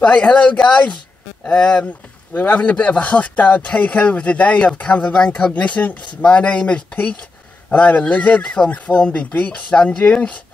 Right, hello guys. Um, we're having a bit of a hostile takeover today of Campervan Cognisance. My name is Pete, and I'm a lizard from Formby Beach Sand Dunes.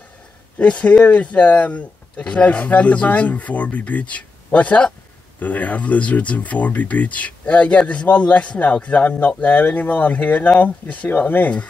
This here is um, a Do close friend of mine. in Formby Beach? What's that? Do they have lizards in Formby Beach? Uh, yeah, there's one less now because I'm not there anymore. I'm here now. You see what I mean?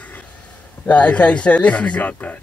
Right. okay. So this is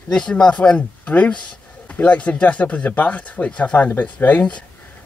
this is my friend Bruce. He likes to dress up as a bat, which I find a bit strange.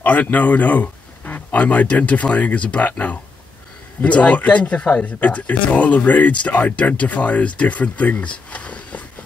I no no. I'm identifying as a bat now. You It's all- it's- identify as a bat. It's, it's all the rage to identify as different things.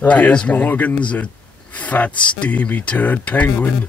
right. Piers okay. Morgan's a fat, steamy turd penguin.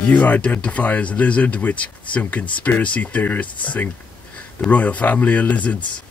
You identify as lizard, which some conspiracy theorists think the royal family are lizards.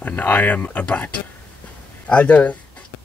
And I am a bat. I don't.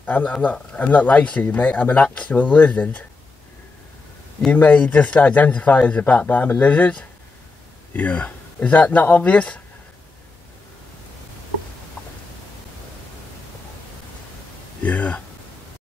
I'm, I'm not. I'm not like you, mate. I'm an actual lizard. You may just identify as a bat, but I'm a lizard. Yeah. Is that not obvious? Yeah.